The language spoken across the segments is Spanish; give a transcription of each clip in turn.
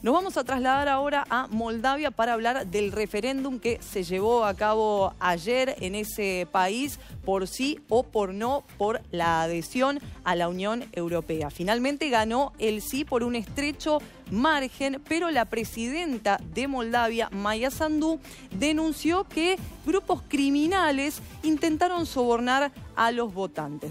Nos vamos a trasladar ahora a Moldavia para hablar del referéndum que se llevó a cabo ayer en ese país por sí o por no por la adhesión a la Unión Europea. Finalmente ganó el sí por un estrecho margen, pero la presidenta de Moldavia, Maya Sandu, denunció que grupos criminales intentaron sobornar a los votantes.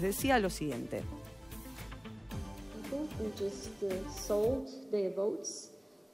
Decía lo siguiente.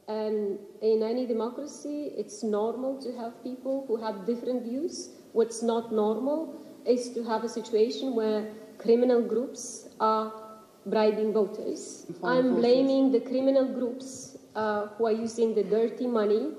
And in any democracy, it's normal to have people who have different views. What's not normal is to have a situation where criminal groups are bribing voters. I'm blaming the criminal groups uh, who are using the dirty money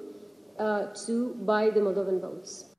uh, to buy the Moldovan votes.